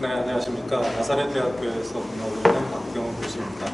네, 안녕하십니까. 나사렛 대학교에서 근무하고 있는 박경훈 교수입니다.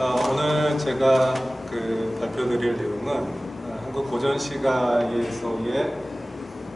어, 오늘 제가 그 발표드릴 내용은 어, 한국 고전 시가에서의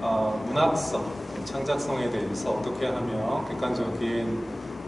어, 문학성, 창작성에 대해서 어떻게 하면 객관적인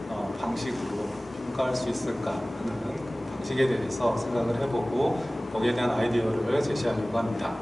어, 방식으로 평가할 수 있을까 하는 그 방식에 대해서 생각을 해보고 거기에 대한 아이디어를 제시하려고 합니다.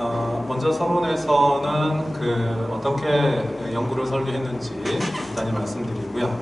어, 먼저 서론에서는 그 어떻게 연구를 설계했는지 간단히 말씀드리고요.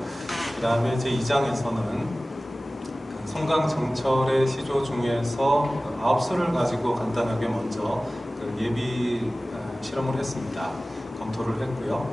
그 다음에 제 2장에서는 그 성강 정철의 시조 중에서 아홉 수를 가지고 간단하게 먼저 그 예비 어, 실험을 했습니다. 검토를 했고요.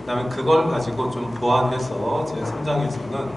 그 다음에 그걸 가지고 좀 보완해서 제 3장에서는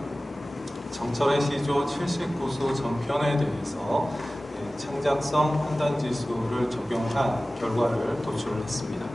정철의 시조 79수 전편에 대해서 예, 창작성 판단 지수를 적용한 결과를 도출을 했습니다.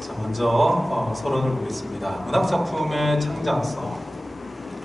자, 먼저 어, 서론을 보겠습니다. 문학 작품의 창작성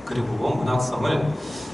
그리고 문학성을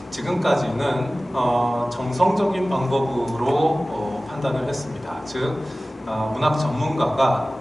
지금까지는 어, 정성적인 방법으로 어, 판단을 했습니다. 즉 어, 문학 전문가가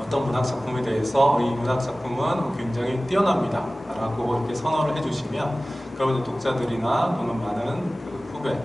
어떤 문학 작품에 대해서 이 문학 작품은 굉장히 뛰어납니다. 라고 이렇게 선언을 해주시면 그러면 독자들이나 또는 많은 그 후배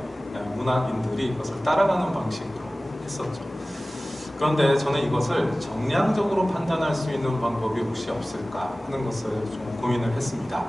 문학인들이 이것을 따라가는 방식으로 했었죠. 그런데 저는 이것을 정량적으로 판단할 수 있는 방법이 혹시 없을까 하는 것을 좀 고민을 했습니다.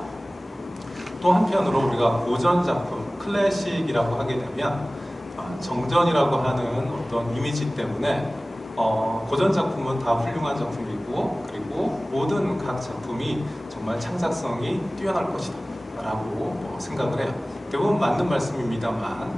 또 한편으로 우리가 고전 작품, 클래식이라고 하게 되면 아, 정전이라고 하는 어떤 이미지 때문에 어, 고전 작품은 다 훌륭한 작품이고 그리고 모든 각 작품이 정말 창작성이 뛰어날 것이다 라고 뭐 생각을 해요. 대부분 맞는 말씀입니다만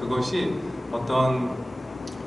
그것이 어떤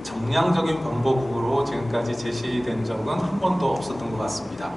정량적인 방법으로 지금까지 제시된 적은 한 번도 없었던 것 같습니다.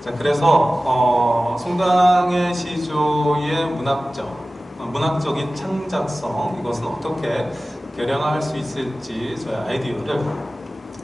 자, 그래서 어, 송강의 시조의 문학적, 어, 문학적인 창작성 이것은 어떻게 개량할 수 있을지 저의 아이디어를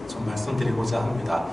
좀 말씀드리고자 합니다.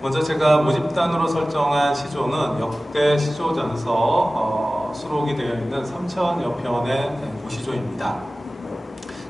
먼저 제가 모집단으로 설정한 시조는 역대 시조전서 어, 수록이 되어 있는 3천여 편의 고시조입니다.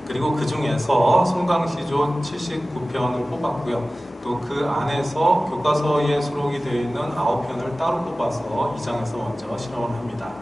그리고 그 중에서 송강시조 79편을 뽑았고요. 또 그 안에서 교과서에 수록이 되어 있는 9편을 따로 뽑아서 2장에서 먼저 실험을 합니다.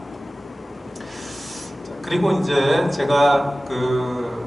자, 그리고 이제 제가 그 어,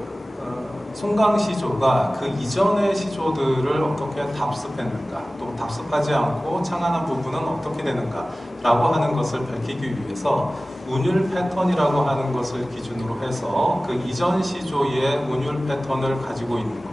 송강시조가 그 이전의 시조들을 어떻게 답습했는가 또 답습하지 않고 창안한 부분은 어떻게 되는가 라고 하는 것을 밝히기 위해서 운율 패턴이라고 하는 것을 기준으로 해서 그 이전 시조의 운율 패턴을 가지고 있는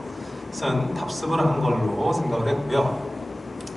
것은 답습을 한 걸로 생각을 했고요.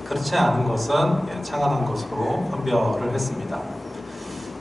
그렇지 않은 것은 예, 창안한 것으로 판별을 했습니다.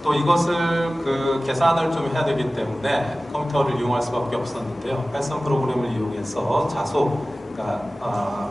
또 이것을 그 계산을 좀 해야 되기 때문에 컴퓨터를 이용할 수밖에 없었는데요. 패선 프로그램을 이용해서 자소, 그러니까 아,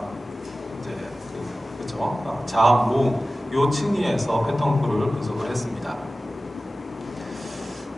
이제 그, 그죠? 어, 자음, 모음 요 층위에서 패턴풀을 분석을 했습니다.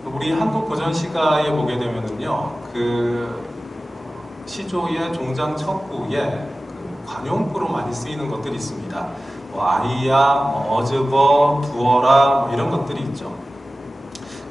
우리 한국 고전 시가에 보게 되면은요, 그 시조의 종장 척구에 그 관용구로 많이 쓰이는 것들이 있습니다. 뭐 아이야, 뭐 어즈버, 두어라 뭐 이런 것들이 있죠.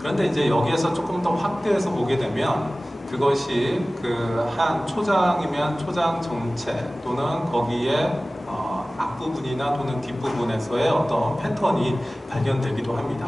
그런데 이제 여기에서 조금 더 확대해서 보게 되면 그것이 그 한 초장이면 초장 정체 또는 거기에 어 앞부분이나 또는 뒷부분에서의 어떤 패턴이 발견되기도 합니다.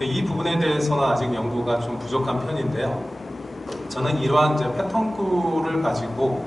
이 부분에 대해서는 아직 연구가 좀 부족한 편인데요. 저는 이러한 이제 패턴구를 가지고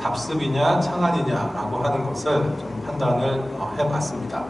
답습이냐 창안이냐라고 하는 것을 좀 판단을 어, 해봤습니다.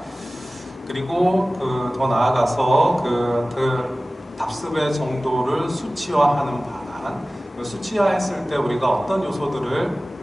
그리고 그 더 나아가서 그, 그 답습의 정도를 수치화하는 방안, 그 수치화했을 때 우리가 어떤 요소들을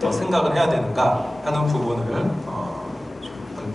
더 생각을 해야 되는가 하는 부분을 어,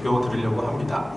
배워드리려고 합니다.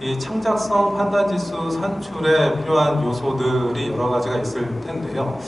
이 창작성 판단지수 산출에 필요한 요소들이 여러 가지가 있을 텐데요.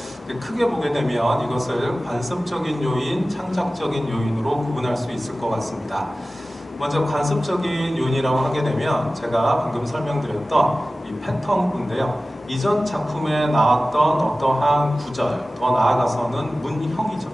크게 보게 되면 이것을 관습적인 요인, 창작적인 요인으로 구분할 수 있을 것 같습니다. 먼저 관습적인 요인이라고 하게 되면 제가 방금 설명드렸던 이 패턴인데요. 이전 작품에 나왔던 어떠한 구절, 더 나아가서는 문형이죠.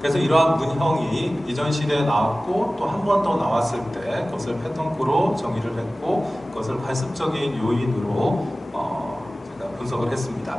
그래서 이러한 문형이 이전 시대에 나왔고 또 한 번 더 나왔을 때 그것을 패턴구로 정의를 했고 그것을 관습적인 요인으로 어 제가 분석을 했습니다.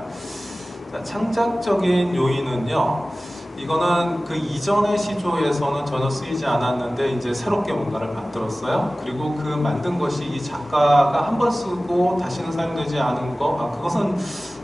자, 창작적인 요인은요. 이거는 그 이전의 시조에서는 전혀 쓰이지 않았는데 이제 새롭게 뭔가를 만들었어요. 그리고 그 만든 것이 이 작가가 한 번 쓰고 다시는 사용되지 않은 거, 아, 그것은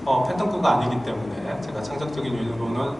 어, 패턴구가 아니기 때문에 제가 창작적인 요인으로는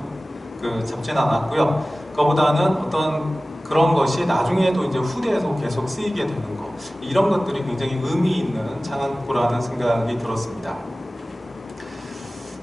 그 잡지는 않았고요. 그거보다는 어떤 그런 것이 나중에도 이제 후대에서 계속 쓰이게 되는 것 이런 것들이 굉장히 의미 있는 창안구라는 생각이 들었습니다.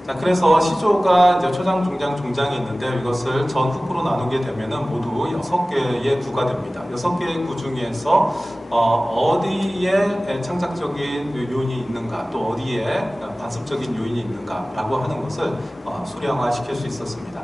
자, 그래서 시조가 이제 초장, 중장, 종장이 있는데 이것을 전 훅으로 나누게 되면은 모두 여섯 개의 구가 됩니다. 여섯 개의 구 중에서 어, 디에 창작적인 요인이 있는가, 또 어디에 관습적인 요인이 있는가라고 하는 것을 어, 수량화 시킬 수 있었습니다.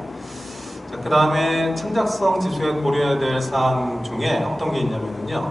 그 다음에 창작성 지수에 고려해야 될 사항 중에 어떤 게 있냐면요.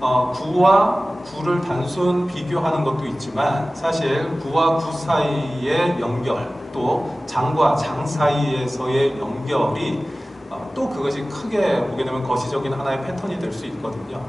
어, 구와 구를 단순 비교하는 것도 있지만 사실 구와 구 사이의 연결 또 장과 장 사이에서의 연결이 어, 또 그것이 크게 보게 되면 거시적인 하나의 패턴이 될 수 있거든요.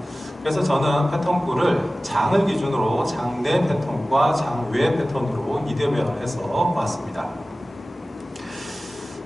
그래서 저는 패턴구를 장을 기준으로 장 내 패턴과 장 외 패턴으로 이대별해서 봤습니다.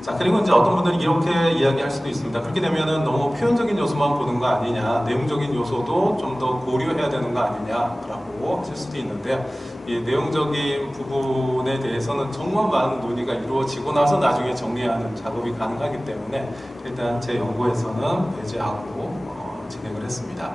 자 그리고 이제 어떤 분들은 이렇게 이야기할 수도 있습니다. 그렇게 되면은 너무 표현적인 요소만 보는 거 아니냐, 내용적인 요소도 좀 더 고려해야 되는 거 아니냐라고 하실 수도 있는데요. 이 내용적인 부분에 대해서는 정말 많은 논의가 이루어지고 나서 나중에 정리하는 작업이 가능하기 때문에 일단 제 연구에서는 배제하고 어, 진행을 했습니다.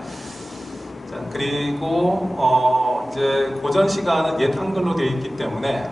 자 그리고 어, 이제 고전 시간은 옛 한글로 되어 있기 때문에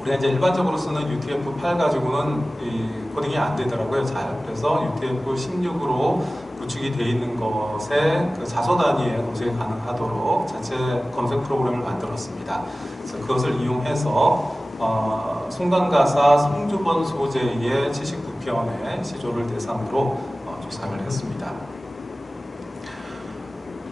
우리가 이제 일반적으로 쓰는 UTF-8 가지고는 이 코딩이 안 되더라고요, 잘. 그래서 UTF-16으로 구축이 되어 있는 것에 그 자소 단위의 검색이 가능하도록 자체 검색 프로그램을 만들었습니다. 그래서 그것을 이용해서 어, 송강가사 성주번 소재의 79편의 시조를 대상으로 어, 조사를 했습니다.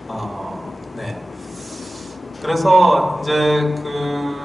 어, 네. 그래서 이제 그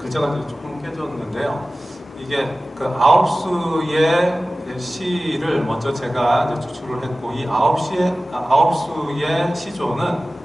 글자가 조금 깨졌는데요. 이게 그 아홉 수의 시를 먼저 제가 추출을 했고 이 아홉 시의 아홉 수의 시조는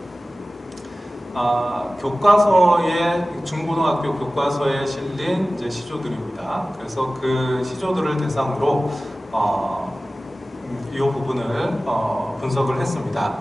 아, 교과서에 중고등학교 교과서에 실린 이제 시조들입니다. 그래서 그 시조들을 대상으로 어, 이 부분을 어, 분석을 했습니다.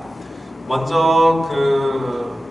먼저 그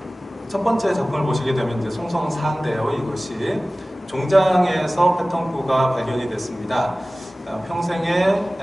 첫 번째 작품을 보시게 되면 이제 송성사인데요. 이것이 종장에서 패턴구가 발견이 됐습니다. 어, 평생에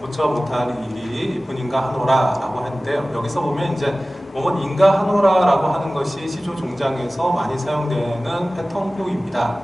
고쳐 못할 일이 이뿐인가 하노라라고 하는데요. 여기서 보면 이제 뭐뭐 인가 하노라라고 하는 것이 시조 종장에서 많이 사용되는 패턴구입니다.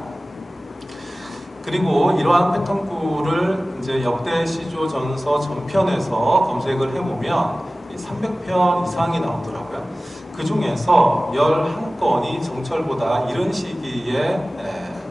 그리고 이러한 패턴구를 이제 역대 시조 전서 전편에서 검색을 해보면 300편 이상이 나오더라고요. 그 중에서 11건이 정철보다 이른 시기에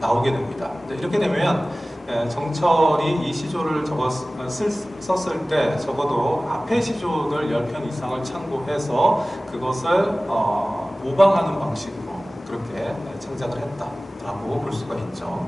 나오게 됩니다. 이렇게 되면 정철이 이 시조를 쓸, 썼을 때 적어도 앞에 시조들 10편 이상을 참고해서 그것을 어, 모방하는 방식으로 그렇게 창작을 했다라고 볼 수가 있죠.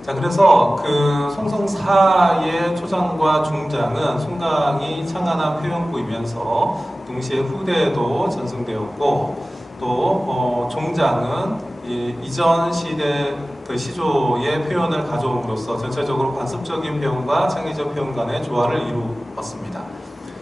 자, 그래서 그 송성사의 초장과 중장은 송강이 창안한 표현구이면서 동시에 후대에도 전승되었고 또 어, 종장은 이, 이전 시대 그 시조의 표현을 가져옴으로써 전체적으로 관습적인 표현과 창의적 표현 간의 조화를 이루었습니다.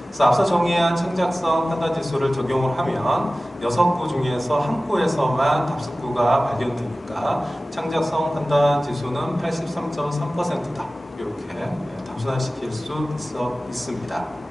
그래서 앞서 정의한 창작성 판단지수를 적용을 하면 여섯 구 중에서 한 구에서만 답습구가 발견되니까 창작성 판단지수는 83.3%다. 이렇게 단순화시킬 수 있어 있습니다.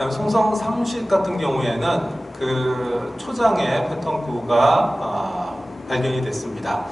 그다음 송성 사무실 같은 경우에는 그 초장의 패턴구가 아, 발견이 됐습니다.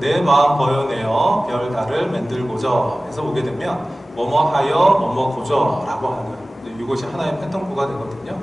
내 마음 버여내어 별 달을 만들고저 해서 보게 되면 뭐뭐하여 뭐뭐고저라고 하는 이것이 하나의 패턴구가 되거든요.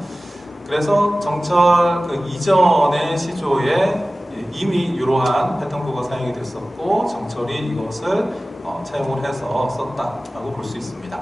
그래서 정철 그 이전의 시조에 이미 이러한 패턴구가 사용이 됐었고 정철이 이것을 어, 차용을 해서 썼다라고 볼 수 있습니다.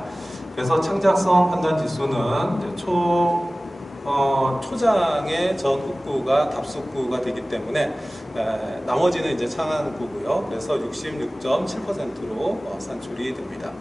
그래서 창작성 판단 지수는 초 어, 초장의 전후구가 답수구가 되기 때문에 에, 나머지는 이제 창안구고요. 그래서 66.7%로 어, 산출이 됩니다.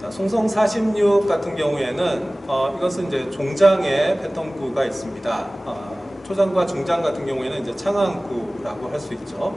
자, 송성 46 같은 경우에는 어, 이것은 이제 종장의 패턴구가 있습니다. 어, 초장과 중장 같은 경우에는 이제 창안구라고 할 수 있죠.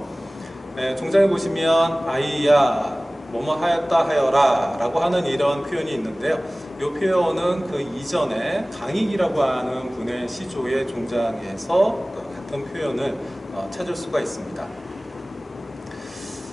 네, 종장에 보시면 아이야, 뭐뭐 하였다 하여라 라고 하는 이런 표현이 있는데요. 이 표현은 그 이전에 강익이라고 하는 분의 시조의 종장에서 그 같은 표현을 어, 찾을 수가 있습니다.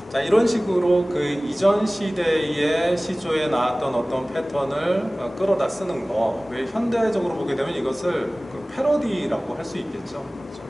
자, 이런 식으로 그 이전 시대의 시조에 나왔던 어떤 패턴을 어, 끌어다 쓰는 거, 왜 현대적으로 보게 되면 이것을 그 패러디라고 할 수 있겠죠. 그렇죠?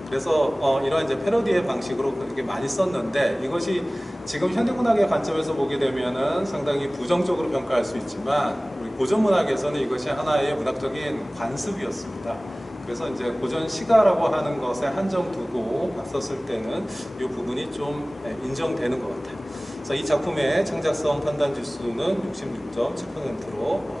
그래서 어, 이런 이제 패러디의 방식으로 그렇게 많이 썼는데 이것이 지금 현대문학의 관점에서 보게 되면은 상당히 부정적으로 평가할 수 있지만 우리 고전 문학에서는 이것이 하나의 문학적인 관습이었습니다. 그래서 이제 고전 시가라고 하는 것에 한정 두고 봤었을 때는 이 부분이 좀 예, 인정되는 것 같아요. 그래서 이 작품의 창작성 판단 지수는 66.7%로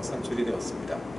산출이 되었습니다.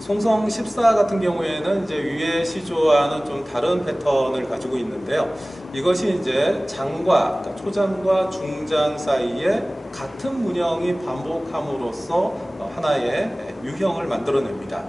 송성 14 같은 경우에는 이제 위의 시조와는 좀 다른 패턴을 가지고 있는데요. 이것이 이제 장과 그러니까 초장과 중장 사이에 같은 문형이 반복함으로써 하나의 유형을 만들어냅니다.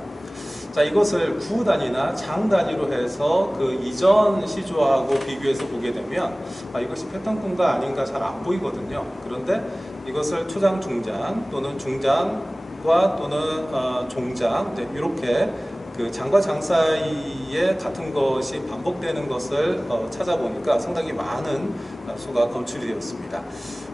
자 이것을 구 단위나 장 단위로 해서 그 이전 시조하고 비교해서 보게 되면 아, 이것이 패턴군가 아닌가 잘 안 보이거든요. 그런데 이것을 초장 중장 또는 중장 과 또는 어, 종장 이렇게 그 장과 장 사이에 같은 것이 반복되는 것을 어, 찾아보니까 상당히 많은 수가 검출이 되었습니다.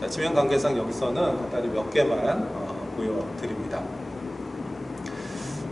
자, 지면 관계상 여기서는 간단히 몇 개만 어, 보여드립니다.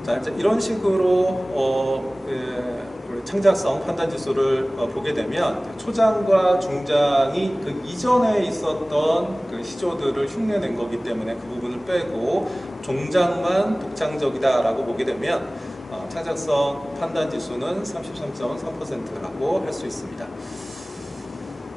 자, 이제 이런 식으로 어, 그 창작성 판단 지수를 어, 보게 되면 초장과 중장이 그 이전에 있었던 그 시조들을 흉내낸 거기 때문에 그 부분을 빼고 종장만 독창적이다라고 보게 되면 어, 창작성 판단 지수는 33.3%라고 할 수 있습니다.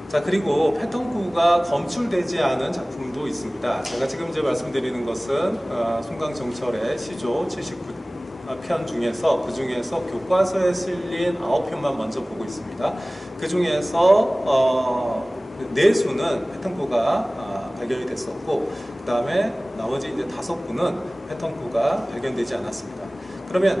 자 그리고 패턴구가 검출되지 않은 작품도 있습니다. 제가 지금 이제 말씀드리는 것은 어, 송강정철의 시조 79편 중에서 그 중에서 교과서에 실린 아홉 편만 먼저 보고 있습니다. 그 중에서 어, 네 수는 패턴구가 어, 발견이 됐었고 그 다음에 나머지 이제 다섯 구는 패턴구가 발견되지 않았습니다. 그러면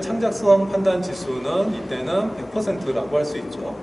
창작성 판단 지수는 이때는 100%라고 할 수 있죠.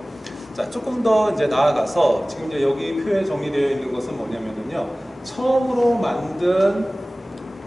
자, 조금 더 이제 나아가서 지금 이제 여기 표에 정리되어 있는 것은 뭐냐면요. 처음으로 만든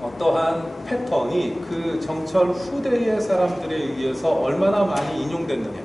어떠한 패턴이 그 정철 후대의 사람들에 의해서 얼마나 많이 인용됐느냐,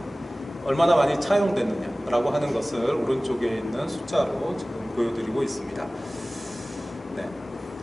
얼마나 많이 차용됐느냐라고 하는 것을 오른쪽에 있는 숫자로 지금 보여드리고 있습니다.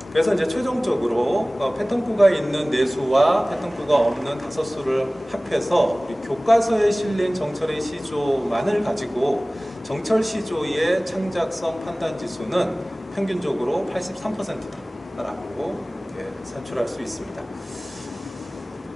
네. 그래서 이제 최종적으로 어, 패턴구가 있는 네수와 패턴구가 없는 다섯 수를 합해서 교과서에 실린 정철의 시조만을 가지고 정철 시조의 창작성 판단 지수는 평균적으로 83%다라고 산출할 수 있습니다.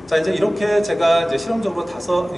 자 이제 이렇게 제가 이제 실험적으로 다섯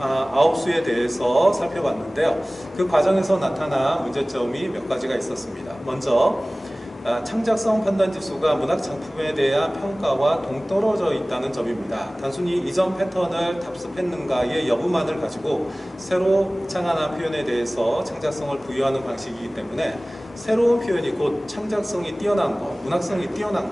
아, 아홉 수에 대해서 살펴봤는데요. 그 과정에서 나타난 문제점이 몇 가지가 있었습니다. 먼저 아, 창작성 판단 지수가 문학 작품에 대한 평가와 동떨어져 있다는 점입니다. 단순히 이전 패턴을 답습했는가의 여부만을 가지고 새로 창안한 표현에 대해서 창작성을 부여하는 방식이기 때문에 새로운 표현이 곧 창작성이 뛰어난 것, 문학성이 뛰어난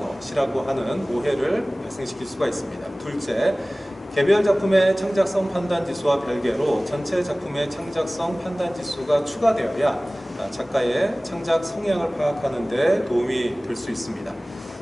것이라고 하는 오해를 발생시킬 수가 있습니다. 둘째, 개별 작품의 창작성 판단 지수와 별개로 전체 작품의 창작성 판단 지수가 추가되어야 작가의 창작 성향을 파악하는 데 도움이 될 수 있습니다.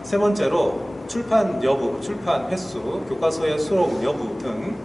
세 번째로 출판 여부, 출판 횟수, 교과서의 수록 여부 등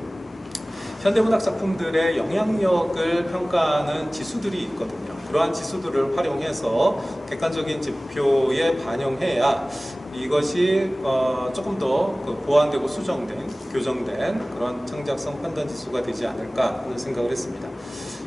현대문학 작품들의 영향력을 평가하는 지수들이 있거든요. 그러한 지수들을 활용해서 객관적인 지표에 반영해야 이것이 어 조금 더그 보완되고 수정된, 교정된 그런 창작성 판단 지수가 되지 않을까 하는 생각을 했습니다.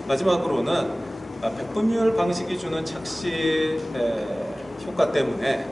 마지막으로는 백분율 방식이 주는 착시 효과 때문에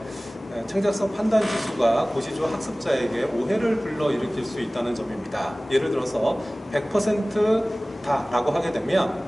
창작성 판단 지수가 고시조 학습자에게 오해를 불러일으킬 수 있다는 점입니다. 예를 들어서 100%다 라고 하게 되면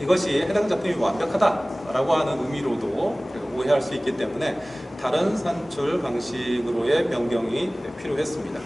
이것이 해당 작품이 완벽하다 라고 하는 의미로도 오해할 수 있기 때문에 다른 산출 방식으로의 변경이 필요했습니다.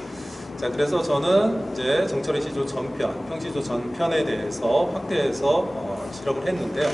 자, 그래서 저는 이제 정철의 시조 전편, 평시조 전편에 대해서 확대해서 어, 지적을 했는데요.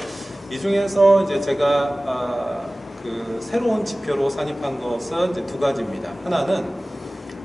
이 중에서 이제 제가 아, 그 새로운 지표로 산입한 것은 이제 두 가지입니다. 하나는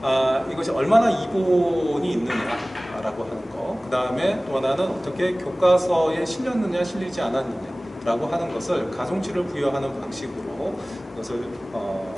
아, 이것이 얼마나 이본이 있느냐라고 하는 것. 그 다음에 또 하나는 어떻게 교과서에 실렸느냐 실리지 않았느냐 라고 하는 것을 가중치를 부여하는 방식으로 그것을 어,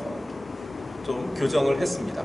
좀 교정을 했습니다.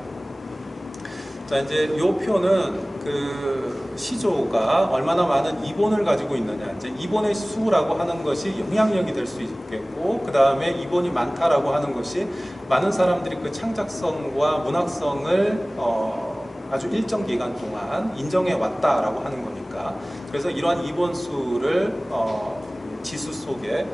자 이제 이 표는 그 시조가 얼마나 많은 이본을 가지고 있느냐 이제 이본의 수라고 하는 것이 영향력이 될 수 있겠고 그 다음에 이본이 많다라고 하는 것이 많은 사람들이 그 창작성과 문학성을 어, 아주 일정 기간 동안 인정해 왔다라고 하는 거니까 그래서 이러한 이본 수를 어, 지수 속에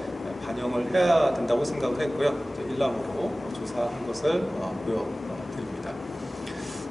반영을 해야 된다고 생각을 했고요 일람으로 조사한 것을 어, 보여드립니다.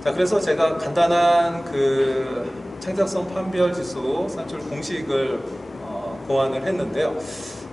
자, 그래서 제가 간단한 그 창작성 판별 지수 산출 공식을 어, 고안을 했는데요.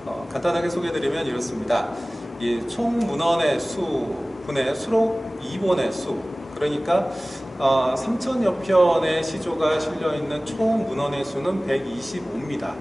어, 간단하게 소개드리면 이렇습니다. 이 총 문헌의 수 분의 수록 2본의 수 그러니까 어, 3천여 편의 시조가 실려 있는 총 문헌의 수는 125입니다.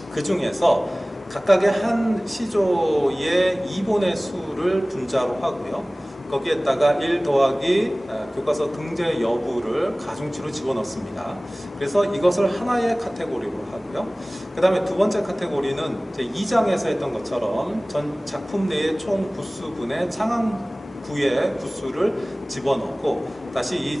그 중에서 각각의 한 시조의 2본의 수를 분자로 하고요. 거기에다가 1 더하기 교과서 등재 여부를 가중치로 집어넣습니다. 그래서 이것을 하나의 카테고리로 하고요. 그 다음에 두 번째 카테고리는 제 2장에서 했던 것처럼 전 작품 내의 총 구수분의 창항 부의 구수를 집어넣고 다시 이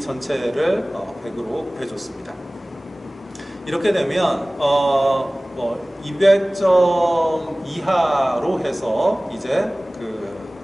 전체를 100으로 해줬습니다. 이렇게 되면 어, 뭐 200점 이하로 해서 이제 그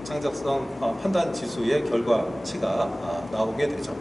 창작성 어, 판단 지수의 결과치가 아, 나오게 되죠.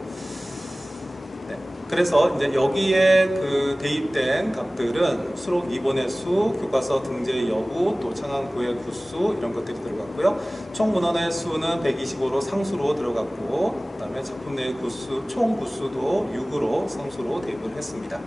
네. 그래서 이제 여기에 그 대입된 값들은 수록 2번의 수, 교과서 등재 여부, 또 창항부의 구수 이런 것들이 들어갔고요. 총 문헌의 수는 125로 상수로 들어갔고, 그 다음에 작품 내의 구수, 총 구수도 6으로 상수로 대입을 했습니다.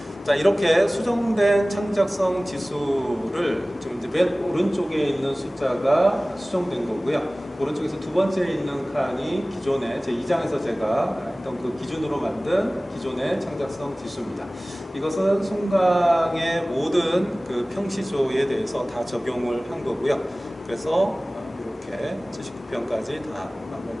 자 이렇게 수정된 창작성 지수를 지금 이제 맨 오른쪽에 있는 숫자가 수정된 거고요. 오른쪽에서 두 번째에 있는 칸이 기존의 제 2장에서 제가 했던 그 기준으로 만든 기존의 창작성 지수입니다. 이것은 송강의 모든 그 평시조에 대해서 다 적용을 한 거고요. 그래서 이렇게 79편까지 다 한번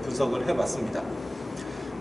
분석을 해봤습니다.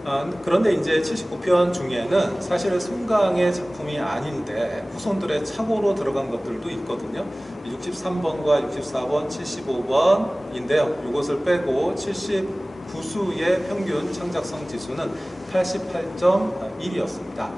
아, 그런데 이제 79편 중에는 사실은 송강의 작품이 아닌데 후손들의 착오로 들어간 것들도 있거든요. 63번과 64번, 75번인데요. 이것을 빼고 79수의 평균 창작성 지수는 88.1이었습니다.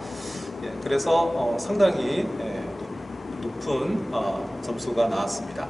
예, 그래서 어, 상당히 예, 높은 어, 점수가 나왔습니다.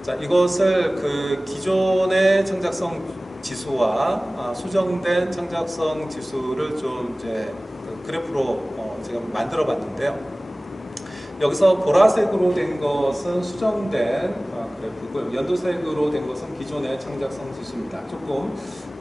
자, 이것을 그 기존의 창작성 지수와 아, 수정된 창작성 지수를 좀 이제 그 그래프로 어, 제가 만들어 봤는데요. 여기서 보라색으로 된 것은 수정된 아, 그래프고요. 연두색으로 된 것은 기존의 창작성 지수입니다. 조금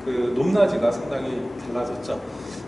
그 높낮이가 상당히 달라졌죠.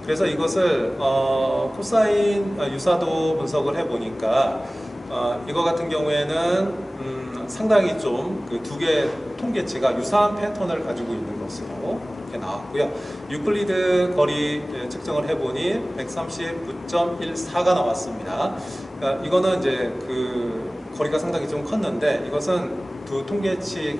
그래서 이것을 어, 코사인 유사도 분석을 해보니까 어, 이거 같은 경우에는 음, 상당히 좀 그 두 개 통계치가 유사한 패턴을 가지고 있는 것으로 이렇게 나왔고요. 유클리드 거리 예, 측정을 해보니 139.14가 나왔습니다. 그러니까 이거는 이제 그 거리가 상당히 좀 컸는데 이것은 두 통계치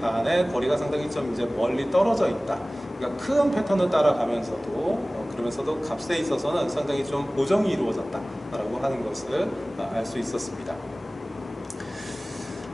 간의 거리가 상당히 좀 이제 멀리 떨어져 있다. 그러니까 큰 패턴을 따라가면서도 어, 그러면서도 값에 있어서는 상당히 좀 보정이 이루어졌다라고 하는 것을 아, 알수 있었습니다.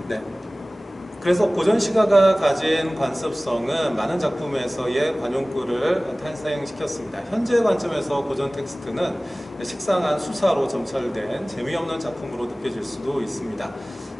네. 그래서 고전 시가가 가진 관습성은 많은 작품에서의 관용구를 탄생시켰습니다. 현재 관점에서 고전 텍스트는 식상한 수사로 점철된 재미없는 작품으로 느껴질 수도 있습니다.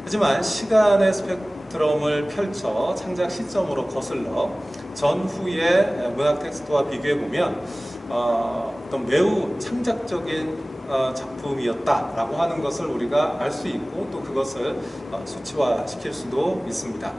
하지만 시간의 스펙트럼을 펼쳐 창작 시점으로 거슬러 전후의 문학 텍스트와 비교해 보면 어, 떤 매우 창작적인 어, 작품이었다라고 하는 것을 우리가 알 수 있고 또 그것을 어, 수치화시킬 수도 있습니다.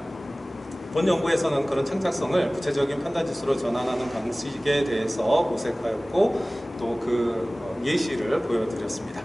본 연구에서는 그런 창작성을 구체적인 판단 지수로 전환하는 방식에 대해서 모색하였고 또그 어, 예시를 보여드렸습니다.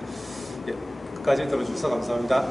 예, 끝까지 들어주셔서 감사합니다.